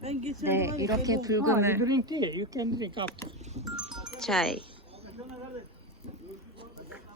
네, 이렇게 Ah, you 불금을 drink tea. You can drink after. 차이.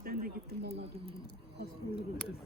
Ben de gittim vallahi döndüm. Hastaneye gittim.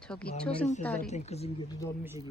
저기 Marmaris'te 초승달이 Zaten kızım gibi donmuş gibi.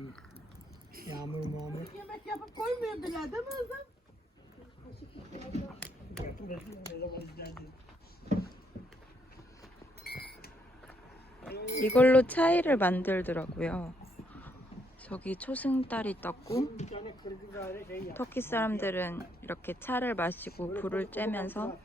Yağmur mağmur. Yemek yapıp koymuyordular değil mi Özlem? Ne zaman izlendin? 이걸로 차이를 만들더라고요. 저기 초승달이 떴고. 터키 사람들은 이렇게 차를 마시고 불을 쬐면서.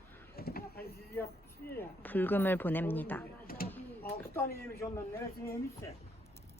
불금을 보냅니다.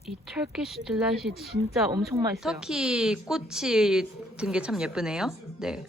이 터키시 딜라이시 진짜 엄청 맛있어요. 터키 꽃이 든 게 참 예쁘네요. 네.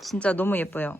진짜 너무 예뻐요.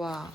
와.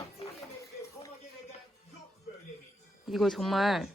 이거 정말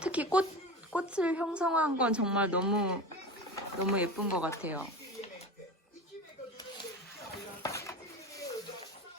특히 꽃 꽃을 형성한 건 정말 너무 너무 예쁜 것 같아요.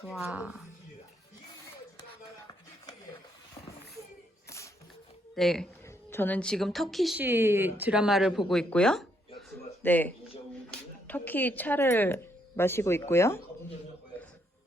와. 네. 저는 지금 터키시 드라마를 보고 있고요. 네. 터키 차를 마시고 있고요.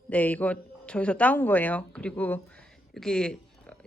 네, 이거 저기서 따온 거예요. 그리고 여기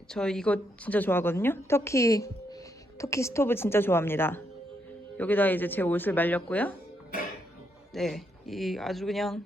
저 이거 진짜 좋아하거든요. 터키 터키 스토브 진짜 좋아합니다. 여기다 이제 제 옷을 말렸고요. 네, 이 아주 그냥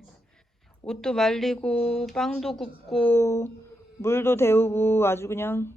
옷도 말리고 빵도 굽고 물도 데우고 아주 그냥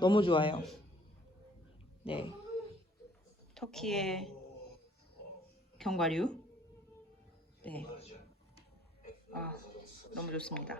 너무 좋아요. 네, 터키의 견과류. 네, 아 너무 좋습니다.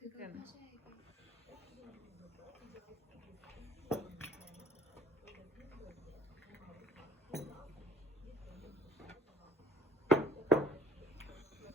지금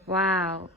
와우.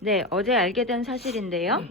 네, 어제 알게 된 사실인데요.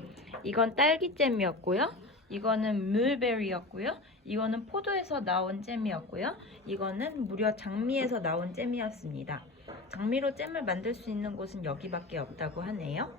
이건 딸기잼이었고요. 이거는 물베리였고요. 이거는 포도에서 나온 잼이었고요. 이거는 무려 장미에서 나온 잼이었습니다. 장미로 잼을 만들 수 있는 곳은 여기밖에 없다고 하네요.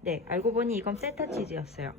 네, 알고 보니 이건 페타 치즈였어요.